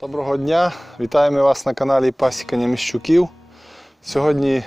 Доброго дня! Вітаємо вас на каналі Пасікання Міщуків. Сьогодні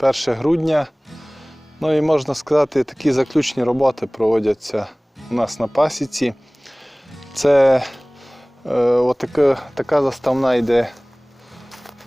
1 грудня. Ну і можна сказати, такі заключні роботи проводяться у нас на пасіці. Це е, отака, така заставна йде,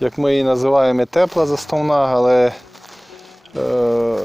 як ми її називаємо, тепла заставна, але е,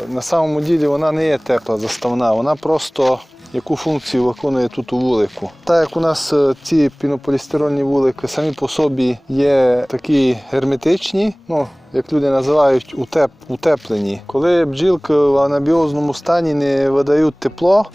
на самому ділі вона не є тепла заставна, вона просто яку функцію виконує тут у вулику. Так як у нас е, ці пінополістирольні вулики самі по собі є такі герметичні, ну, як люди називають утеп, утеплені. Коли бджілки в анабіозному стані не видають тепло,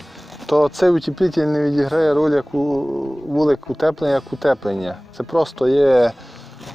то цей утеплитель не відіграє роль як у вулик утеплення, як утеплення. Це просто є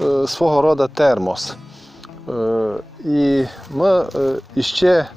е, свого роду термос. Е, і ми е, іще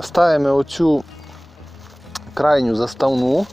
ставимо оцю крайню заставну.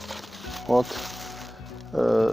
От.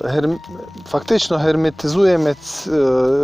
Е, Фактично герметизуємо е,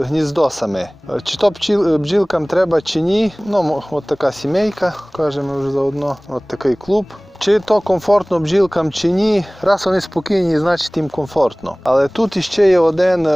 гніздо саме. Чи то е, бджілкам треба, чи ні. Ну, от така сімейка, кажемо вже заодно, от такий клуб. Чи то комфортно бджілкам, чи ні. Раз вони спокійні, значить їм комфортно. Але тут іще є один,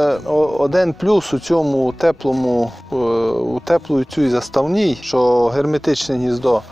один плюс у цьому теплому, у теплої цій заставній, що герметичне гніздо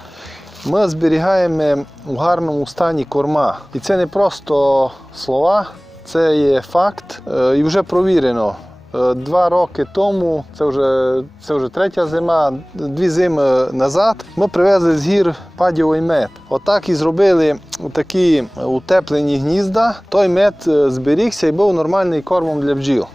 ми зберігаємо у гарному стані корма. І це не просто слова, це є факт е, і вже провірено. Е, Два роки тому, це вже, це вже третя зима, дві зими назад, ми привезли з гір падіовий мед. Отак і зробили такі утеплені гнізда. Той мед е, зберігся і був нормальний кормом для бджіл.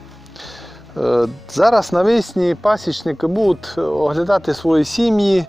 Зараз навесні пасічники будуть оглядати свої сім'ї.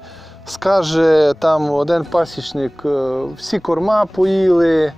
Скаже там один пасічник, е, всі корма поїли,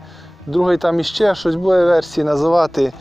другий там іще щось буде версії називати.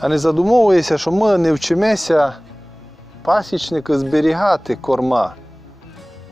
А не задумовується, що ми не вчимося пасічники зберігати корма.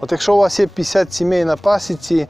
От якщо у вас є 50 сімей на пасіці,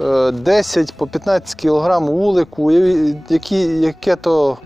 е, 10 по 15 кг вулику, які, яке то,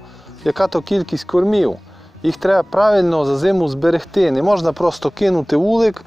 яка то кількість кормів. Їх треба правильно за зиму зберегти. Не можна просто кинути вулик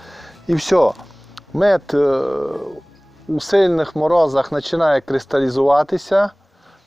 і все. Мед е, у сильних морозах починає кристалізуватися,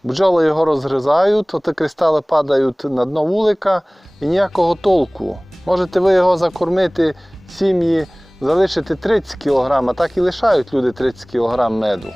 бджоли його розгризають, от кристали падають на дно вулика і ніякого толку. Можете ви його закормити сім'ї, залишити 30 кг, так і лишають люди 30 кг меду.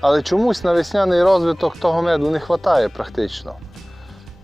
Але чомусь на весняний розвиток того меду не вистачає практично.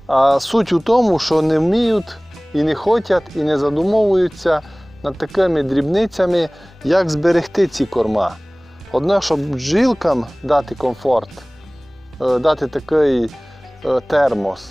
А суть у тому, що не вміють і не хочуть, і не задумовуються над такими дрібницями, як зберегти ці корма. Одне, щоб бджілкам дати комфорт, е, дати такий е, термос.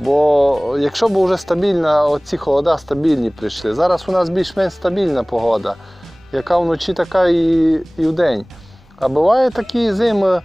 Бо якщо б вже стабільна, оці холода стабільні прийшли. Зараз у нас більш-менш стабільна погода, яка вночі така і, і вдень. А буває такі зими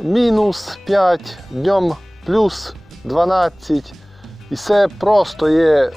мінус 5, днем плюс 12. І це просто є е,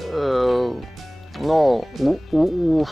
ну, у, у, у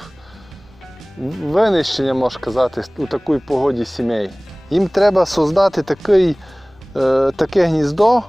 винищення, можна сказати, у такій погоді сімей. Їм треба создати такий, е, таке гніздо,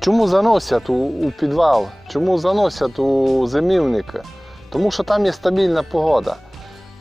чому заносять у, у підвал, чому заносять у зимівники. Тому що там є стабільна погода.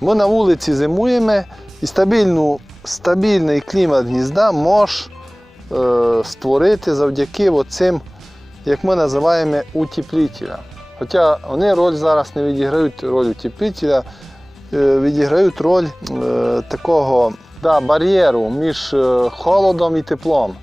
Ми на вулиці зимуємо і стабільну, стабільний клімат гнізда може створити завдяки цим, як ми називаємо, утеплителям. Хоча вони роль зараз не відіграють роль утеплителя, е, відіграють роль е, такого да, бар'єру між е, холодом і теплом.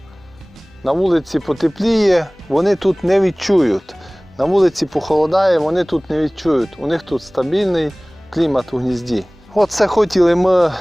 На вулиці потепліє, вони тут не відчують. На вулиці похолодає, вони тут не відчують. У них тут стабільний клімат у гнізді. От це хотіли ми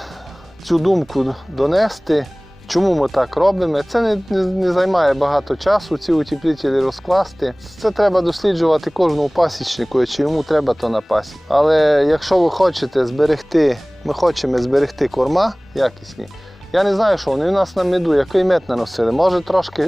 цю думку донести. Чому ми так робимо? Це не, не, не займає багато часу, ці утеплителі розкласти. Це треба досліджувати кожному пасічнику, чи йому треба то на. Але якщо ви хочете зберегти, ми хочемо зберегти корма якісні. Я не знаю, що вони у нас на меду, який мед наносили. Може трошки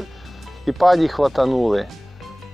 і паді хватанули.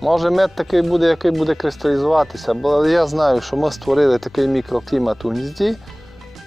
Може мед такий буде, який буде кристалізуватися, бо я знаю, що ми створили такий мікроклімат у гнізді.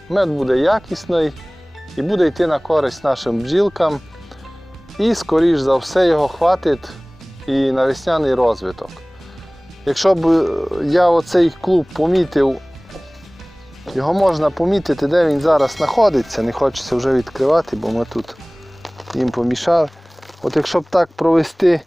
Мед буде якісний і буде йти на користь нашим бджілкам. І, скоріш за все, його хватить і на весняний розвиток. Якщо б е, я оцей клуб помітив, його можна помітити, де він зараз знаходиться, не хочеться вже відкривати, бо ми тут їм помішали. От якщо б так провести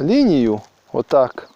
лінію, отак,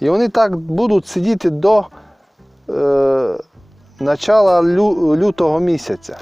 І вони так будуть сидіти до е, начала лю- лютого місяця.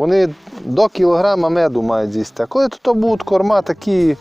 Вони до кілограма меду мають з'їсти. А коли то будуть корма такі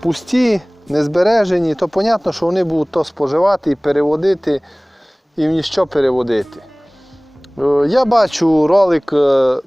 пусті, незбережені, то зрозуміло, що вони будуть то споживати і переводити, і в ніщо переводити. Е, Я бачу ролик е, е,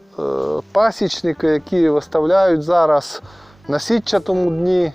пасічника, які виставляють зараз на сітчатому дні.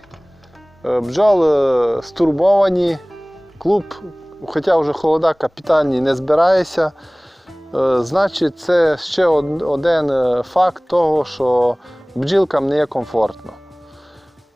Бджоли стурбовані, клуб, хоча вже холода капітальні не збирається. Е, Значить, це ще один е, факт того, що бджілкам не є комфортно.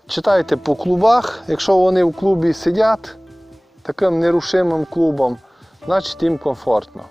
Читайте по клубах, якщо вони в клубі сидять таким нерушимим клубом, значить їм комфортно.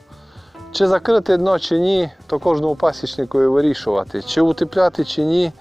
Чи закрити дно, чи ні, то кожному пасічнику і вирішувати. Чи утепляти, чи ні,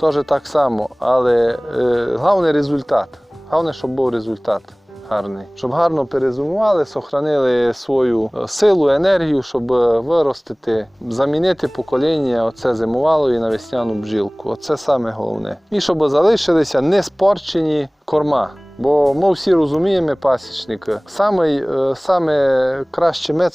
теж так само. Але е, головне результат. Головне, щоб був результат гарний. Щоб гарно перезимували, сохранили свою е, силу, енергію, щоб е, виростити, замінити покоління оце зимувалої на весняну бджілку. Оце саме головне. І щоб залишилися неспорчені корма. Бо ми всі розуміємо, пасічники, саме, е, саме краще мед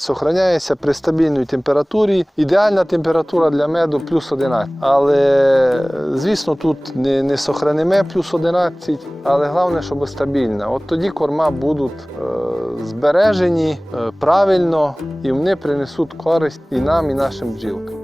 зберігається при стабільній температурі. Ідеальна температура для меду плюс 11. Але, звісно, тут не, не сохраниме плюс 11, але головне, щоб стабільна. От тоді корма будуть е, збережені е, правильно і вони принесуть користь і нам, і нашим бджілкам.